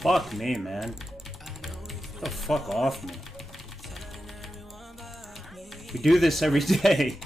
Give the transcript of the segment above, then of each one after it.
Fuck me, man. Get the fuck off me. We do this every day.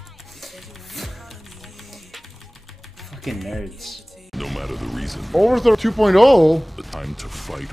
Fucking nerds. No matter the reason, Overthrow 2.0. the time to fight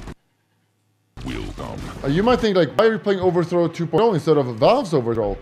will come. Uh, you might think like, why are you playing Overthrow 2.0 instead of Valve's Overthrow?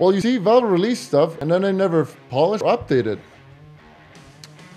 Well, you see, Valve released stuff and then they never polished or updated.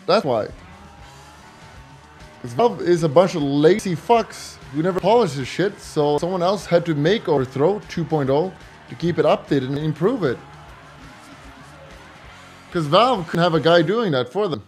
That's why. Valve is a bunch of lazy fucks who never polishes shit, so someone else had to make Overthrow 2.0 to keep it updated and improve it. Because Valve couldn't have a guy doing that for them.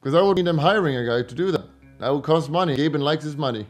Because I would need them hiring a guy to do that. That would cost money. Gaben likes his money.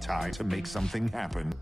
Time to make something happen.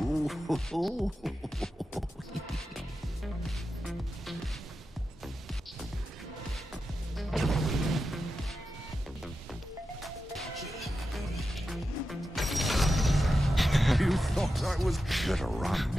Ooh.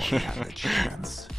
have run while I had the chance.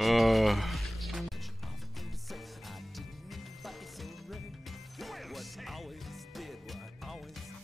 Uh.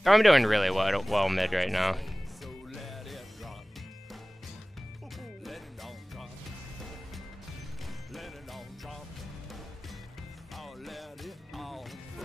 I'm doing really well, well mid right now.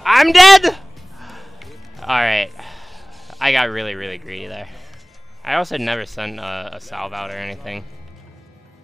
I'm dead! Alright. I got really, really greedy there. I also never sent uh, a salve out or anything.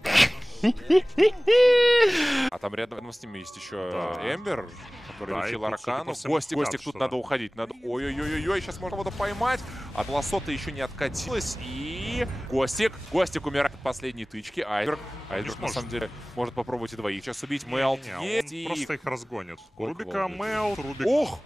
А там рядом с ним есть еще Да. Эмбер, который Да, лечил Аркану. Гостик, Гостик, тут что надо уходить. Надо... Ой-ой-ой-ой, сейчас можно кого-то поймать. От лосота еще не откатилась. И Гостик, Гостик умирает от последней тычки. Айсберг, Айсберг на сможет. самом деле может попробовать и двоих сейчас убить. Мелт Не-не-не, есть. и- просто их разгонит. Рубика? Мел, Рубик. Ух!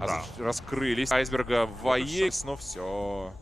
А Да. раскрылись. Айсберга в АЕКС, ну все.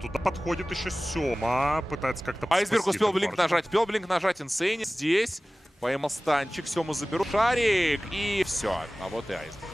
Туда подходит еще Сема, пытается как-то Айсберг спасти успел блинк нажать, успел блинк нажать Инсейни. Здесь поймал станчик, Сему заберу. Шарик, и все. А вот и Айсберг.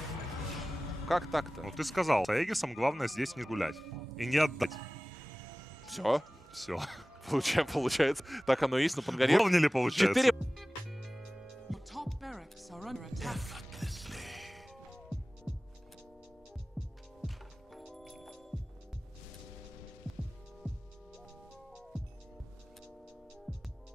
Как так-то? Ну, ты сказал, с Эгисом главное здесь не гулять. И не отдать. Все. Все. Получается, получается, так оно и есть, но Пангарир... Выровняли, получается. Четыре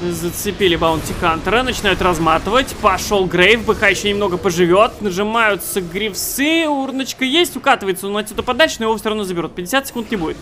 Зацепили Баунти Хантера, начинают разматывать. Пошел Грейв, БХ еще немного поживет. Нажимаются грифсы, урночка есть, укатывается он отсюда подальше, но его все равно заберут. 50 секунд не будет.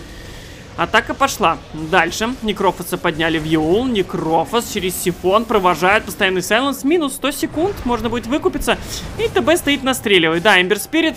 Атака пошла. Дальше. Некрофоса подняли в Юл. Некрофос через сифон провожает постоянный сайленс. Минус 100 секунд. Можно будет выкупиться. И ТБ стоит настреливает. Да, Эмбер Спирит.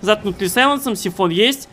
Заткнут ли сайленсом. Сифон есть.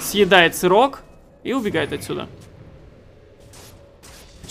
Съедает сырок. И убегает отсюда.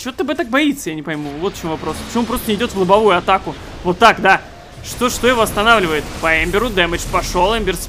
Чего ТБ так боится, я не пойму. Вот в чем вопрос. Почему он просто не идет в лобовую атаку? Вот так, да. Что, что его останавливает? По Эмберу дэмэдж пошел. Эмбер... с-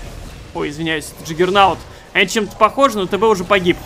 Ой, извиняюсь, это Джиггернаут. Они чем-то похожи, но ТБ уже погиб.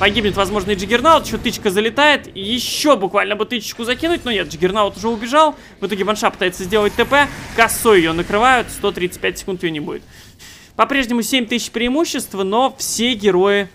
Погибнет, возможно, и Джиггернаут. Еще тычка залетает. Еще буквально бы тычечку закинуть. Но нет, Джиггернаут уже убежал. В итоге Ванша пытается сделать ТП. Косой ее накрывают. 135 секунд ее не будет. По-прежнему 7000 преимущества, но все герои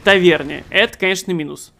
в таверне. Это, конечно, минус.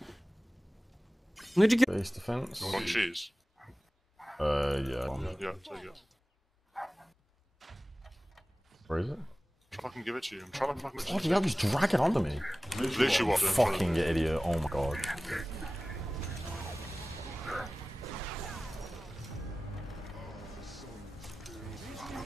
Who'd you get? Base defense. You cheese? Uh, yeah. Yeah, yeah. Where is it? I'm fucking give it to you. I'm trying to fucking. What do you just drag it onto me? Literally what? Fucking idiot! Oh my god.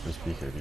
Just be here.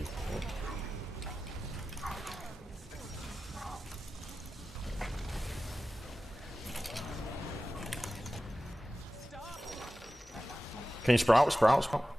Can you sprout? Sprout? Sprout?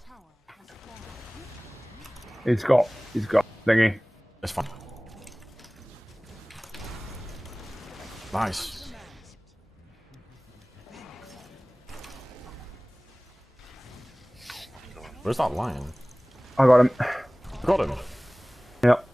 He's got, he's got thingy. It's fine. Nice. Where's that lion? I got him. Got him. Yep.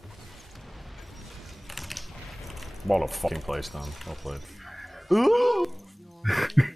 What a fucking place, Dan. Well played.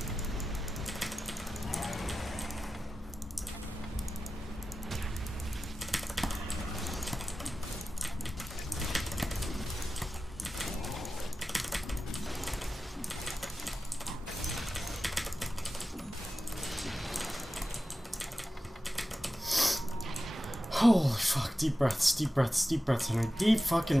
fuck, deep breaths, deep breaths, deep breaths, Henry. Deep fucking.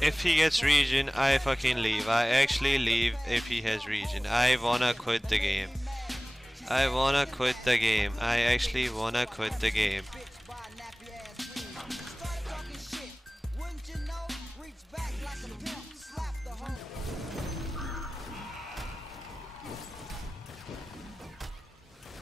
If he gets region, I fucking leave. I actually leave if he has region. I wanna quit the game. I wanna quit the game. I actually wanna quit the game.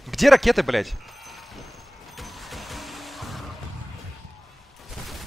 Где ракеты, блядь?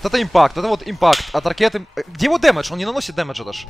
Это импакт, это вот импакт от ракеты. Где его дэмэдж? Он не наносит дэмэджа даже.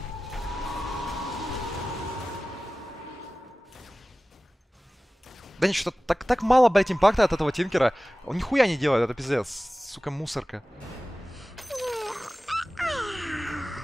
Да ничего, так, так мало, блядь, импакта от этого Тинкера. Он нихуя не делает, это пиздец. Сука, мусорка.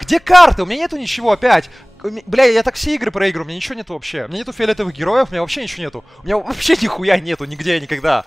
Где карты? У меня нету ничего опять. Бля, я так все игры проигрываю, у меня ничего нету вообще. У меня нету фиолетовых героев, у меня вообще ничего нету. У меня вообще нихуя нету, нигде, никогда.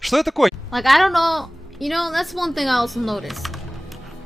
Что это такое? Like, I don't know. You know, that's one thing I also noticed.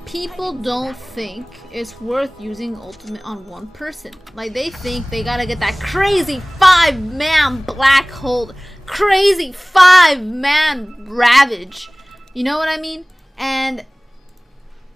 People don't think it's worth using ultimate on one person. Like, they think they gotta get that crazy five man black hole, crazy five man ravage. You know what I mean? And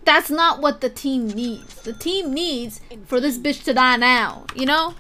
that's not what the team needs. The team needs for this bitch to die now, you know?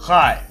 Hi.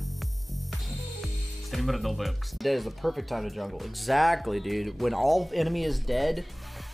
Streamer Dobex. That is the perfect time to jungle. Exactly, dude. When all enemy is dead,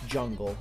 jungle.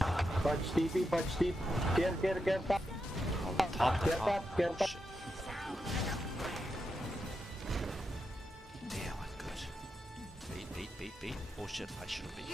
Punch deep, punch deep. Get, get, get. Top, get top, get. Damn, I'm good. Bait, bait, bait, bait. Oh shit, I should have been.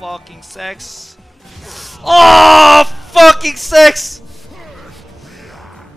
Fucking sex. Oh fucking sex!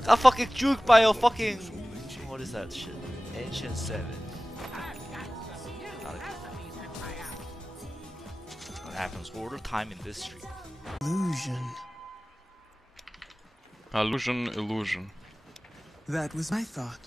Got fucking juked by a fucking what is that shit? Ancient seven. Not a good What happens all the time in this street? Illusion. Illusion, illusion. That was my thought.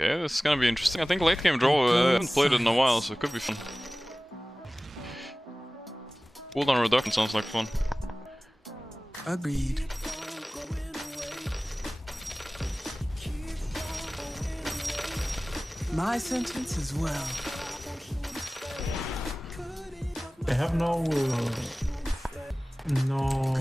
Okay, this is gonna be interesting. I think late game draw, uh, I haven't played it in a while, so it could be fun. Cooldown reduction sounds like fun. Agreed. My sentence as well. They have no. Uh, no.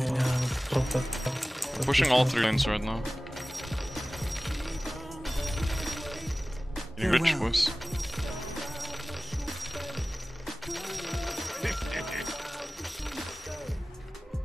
proper. Pushing all three lanes right now. Getting rich, boys.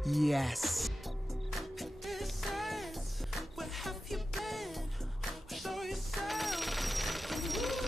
Yes.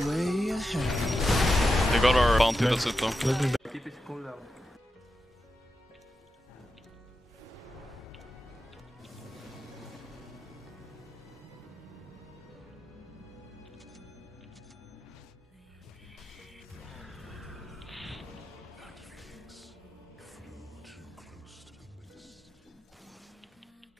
Way ahead. They got our bounty, that's it though.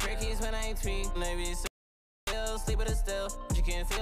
Freakies when I ain't tweak. Maybe still sleep with it still. You can feel.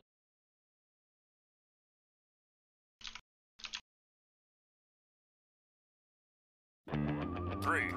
Three,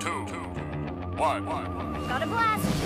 two, one. Got a blast.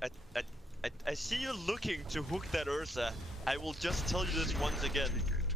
I, I, I, I see you looking to hook that Ursa. I will just tell you this once again.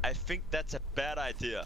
I think that's a bad idea.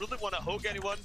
Really wanna hook anyone?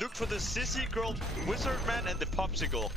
Look for the sissy girl, wizard man, and the popsicle.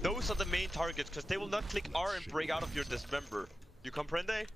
Those are the main targets, because they will not click R and break out of your dismember. You comprende?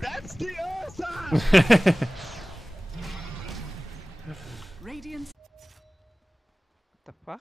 That's the Ursa! Radiance. the fuck?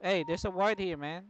Hey, there's a ward here, man.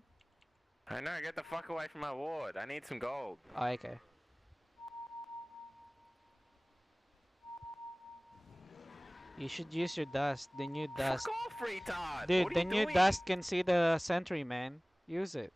I know, get the fuck away from my ward. I need some gold. Oh, okay. You should use your dust. The new dust. Fuck off, retard! Dude, the new doing? dust can see the sentry, man. Use it.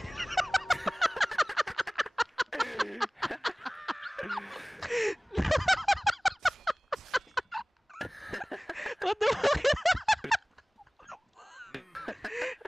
what the fuck?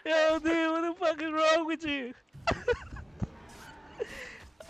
Yo, dude, what the fuck is wrong with you?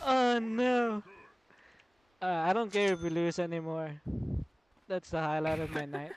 oh no. Uh, I don't care if we lose anymore. That's the highlight of my night.